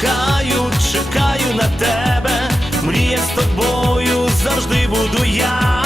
чекаю, чекаю на тебе, мрія з тобою завжди буду я,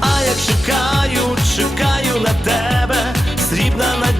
а я чекаю, чекаю на тебе, срібна надія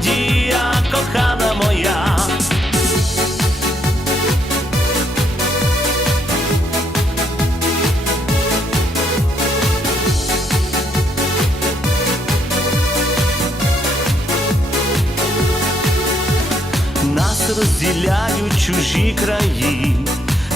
Розділяють чужі краї,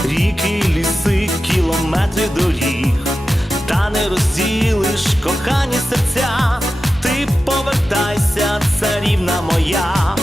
ріки, ліси, кілометри доріг, та не розділиш кохані серця, ти повертайся, царівна моя.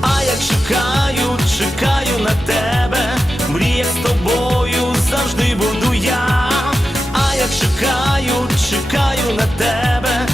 А як чекаю, чекаю на тебе, в мріях з тобою завжди буду я. А як чекаю, чекаю на тебе,